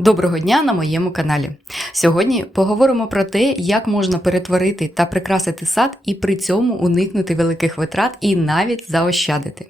Доброго дня на моєму каналі. Сьогодні поговоримо про те, як можна перетворити та прикрасити сад і при цьому уникнути великих витрат і навіть заощадити.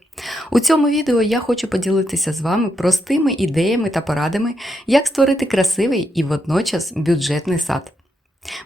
У цьому відео я хочу поділитися з вами простими ідеями та порадами, як створити красивий і водночас бюджетний сад.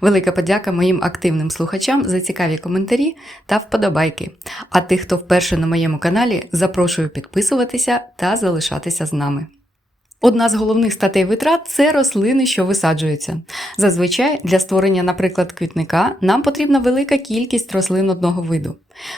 Велика подяка моїм активним слухачам за цікаві коментарі та вподобайки. А тих, хто вперше на моєму каналі, запрошую підписуватися та залишатися з нами. Одна з головних статей витрат це рослини, що висаджуються. Зазвичай для створення, наприклад, квітника нам потрібна велика кількість рослин одного виду.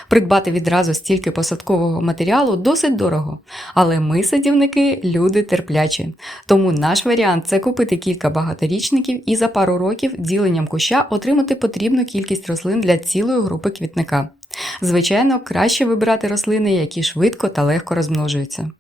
Придбати відразу стільки посадкового матеріалу досить дорого, але ми, садівники, люди терплячі. Тому наш варіант це купити кілька багаторічників і за пару років діленням куща отримати потрібну кількість рослин для цілої групи квітника. Звичайно, краще вибирати рослини, які швидко та легко розмножуються.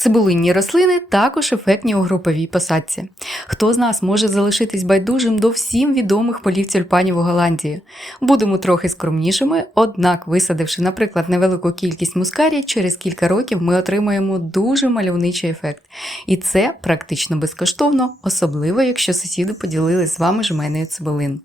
Цибулинні рослини також ефектні у груповій посадці. Хто з нас може залишитись байдужим до всім відомих полів тюльпанів у Голландії? Будемо трохи скромнішими, однак, висадивши, наприклад, невелику кількість мускарі, через кілька років ми отримаємо дуже мальовничий ефект. І це практично безкоштовно, особливо якщо сусіди поділились з вами жменею цибулин.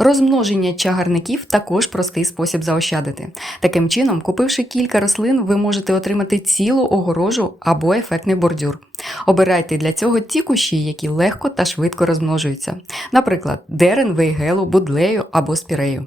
Розмноження чагарників також простий спосіб заощадити. Таким чином, купивши кілька рослин, ви можете отримати цілу огорожу або ефектний бордюр. Обирайте для цього ті кущі, які легко та швидко розмножуються, наприклад, дерен, вейгелу, будлею або спірею.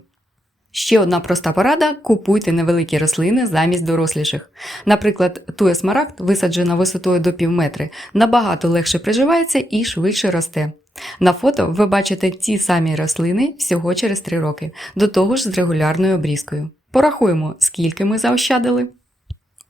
Ще одна проста порада: купуйте невеликі рослини замість доросліших. Наприклад, туя висаджена висотою до півметри, набагато легше приживається і швидше росте. На фото ви бачите ті самі рослини всього через 3 роки, до того ж з регулярною обрізкою. Порахуємо, скільки ми заощадили.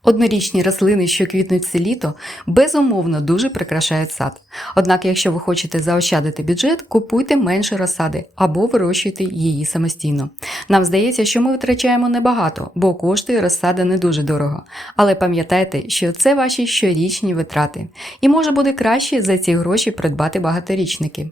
Однорічні рослини, що квітнуть все літо, безумовно дуже прикрашають сад. Однак, якщо ви хочете заощадити бюджет, купуйте менше розсади або вирощуйте її самостійно. Нам здається, що ми витрачаємо небагато, бо коштує розсада не дуже дорого. Але пам'ятайте, що це ваші щорічні витрати, і може буде краще за ці гроші придбати багаторічники.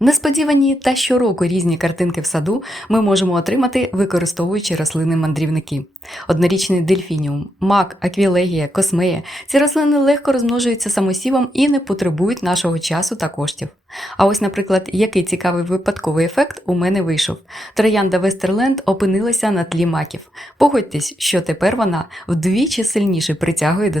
Несподівані та щороку різні картинки в саду ми можемо отримати, використовуючи рослини мандрівники. Однорічний дельфініум, мак, аквілегія, космея. Ці рослини легко розмножуються самосівом і не потребують нашого часу та коштів. А ось, наприклад, який цікавий випадковий ефект у мене вийшов. Троянда Вестерленд опинилася на тлі маків. Погодьтесь, що тепер вона вдвічі сильніше притягує до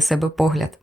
себе погляд.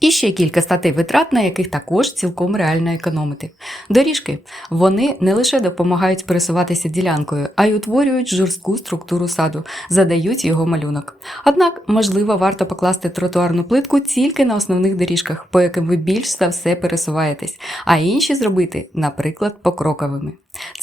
І ще кілька статей витрат, на яких також цілком реально економити. Доріжки вони не лише допомагають пересуватися ділянкою, а й утворюють жорстку структуру саду, задають його малюнок. Однак, можливо, варто покласти тротуарну плитку тільки на основних доріжках, по яким ви більш за все пересуваєтесь, а інші зробити, наприклад, покроковими.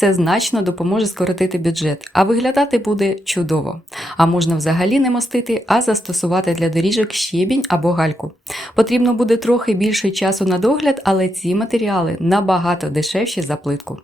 Це значно допоможе скоротити бюджет, а виглядати буде чудово. А можна взагалі не мостити, а застосувати для доріжок щебінь або гальку. Потрібно буде трохи більше часу на догляд, але ці матеріали набагато дешевші за плитку.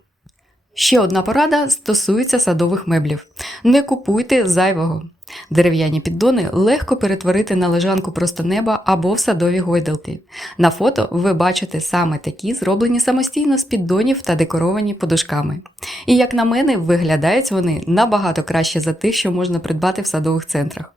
Ще одна порада стосується садових меблів. Не купуйте зайвого. Дерев'яні піддони легко перетворити на лежанку просто неба або в садові гойдалки. На фото ви бачите саме такі, зроблені самостійно з піддонів та декоровані подушками. І, як на мене, виглядають вони набагато краще за тих, що можна придбати в садових центрах.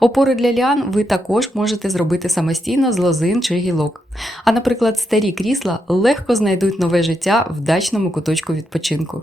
Опори для ліан ви також можете зробити самостійно з лозин чи гілок. А, наприклад, старі крісла легко знайдуть нове життя в дачному куточку відпочинку.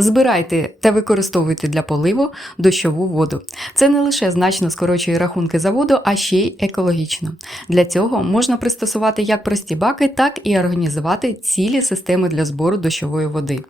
Збирайте та використовуйте для поливу дощову воду. Це не лише значно скорочує рахунки за воду, а ще й екологічно. Для цього можна пристосувати як прості баки, так і організувати цілі системи для збору дощової води.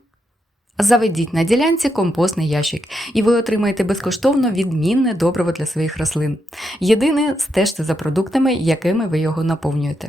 Заведіть на ділянці компостний ящик, і ви отримаєте безкоштовно відмінне добриво для своїх рослин. Єдине, стежте за продуктами, якими ви його наповнюєте.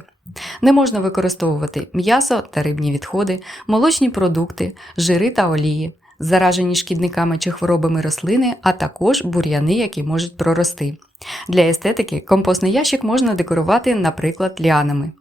Не можна використовувати м'ясо та рибні відходи, молочні продукти, жири та олії, заражені шкідниками чи хворобами рослини, а також бур'яни, які можуть прорости. Для естетики компостний ящик можна декорувати, наприклад, ліанами.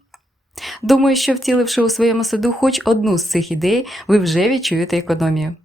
Думаю, що втіливши у своєму саду хоч одну з цих ідей, ви вже відчуєте економію.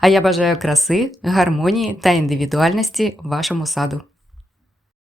А я бажаю краси, гармонії та індивідуальності вашому саду.